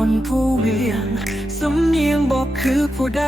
คนผู้เลี้ยงสมิ่งบอกคือผู้ใด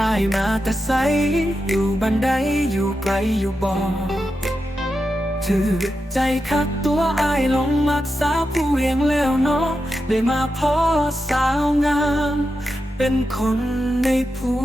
อายมาแต่ใส อยู่บันไดอยู่ไกลอยู่บ่ถือใจคักตัวอายลงมักสาวผู้เวียงแล้วเนาะได้มาพอสาวงาม เป็นคนในผู้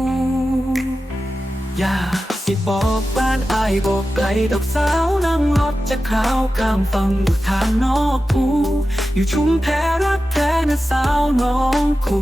อยากสิบอกบ้านอายบอกไกลดอกสาวนั่งรถจะขาวข้ามฟังอยู่ทางนอกภูอยู่ชุมแพรักแท้ นะสาวน้องคู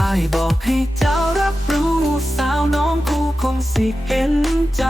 อายบอกให้เจ้ารับรู้สาวน้องคูคงสิเห็นใจ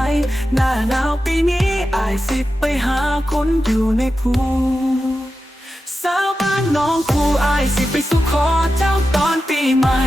หน้าหนาวปีนี้อายสิไปหาคนอยู่ในภูสาวบ้านน้องคูอายสิไปสุขขอเจ้าตอนปีใหม่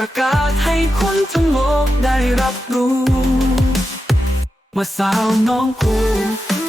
ประกาศให้คนทั้งโลกได้รับรู้ ว่าสาวน้องคู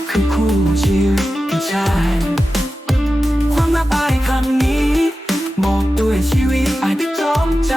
คือคู่ชีวิตพี่ชายความรักอายครั้งนี้มอบด้วยชีวิตอายได้จอมใจ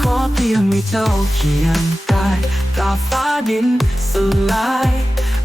ขอเพียงมีเจ้าเคียงกายตราฟ้าดินสลาย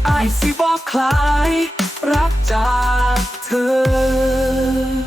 อายสิบอกคลาย รักจากเธอ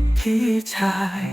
ชีวิตพี่ชาย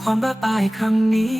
ความรักอายครั้งนี้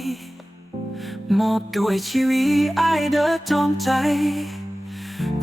มอบด้วยชีวิตอเดอจอมใจ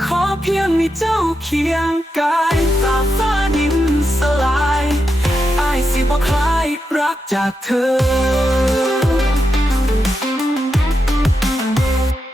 ขอเพียงมีเจ้าเคียงกายตาฟ้าดินสลายไอสิบอกคลายรักจากเธอ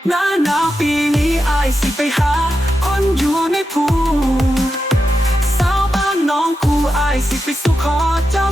หน้าหนาวปีนี้ไอสิไปหาคนอยู่ในภูสาวบ้านน้องคูไอสิไปสู่ขอเจ้า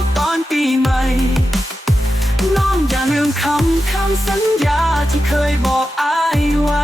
คำสัญญาที่เคยบอกอายไว้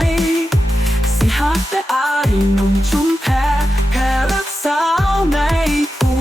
สิหักแต่อายหนุ่มชุมแพแค่รักสาวในภู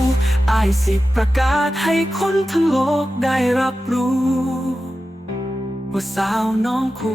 อายสิประกาศให้คนทั้งโลกได้รับรู้ ว่าสาวน้องคู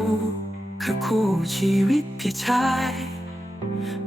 คือคู่ชีวิตพี่ชาย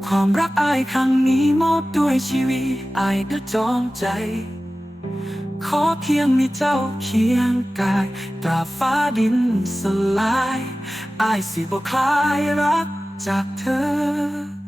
ความรักอายครั้งนี้มอบด้วยชีวิตอายก็จองใจ ขอเพียงมีเจ้าเคียงกาย ตราฟ้าดินสลายอายสิบอกคลายรักจากเธอ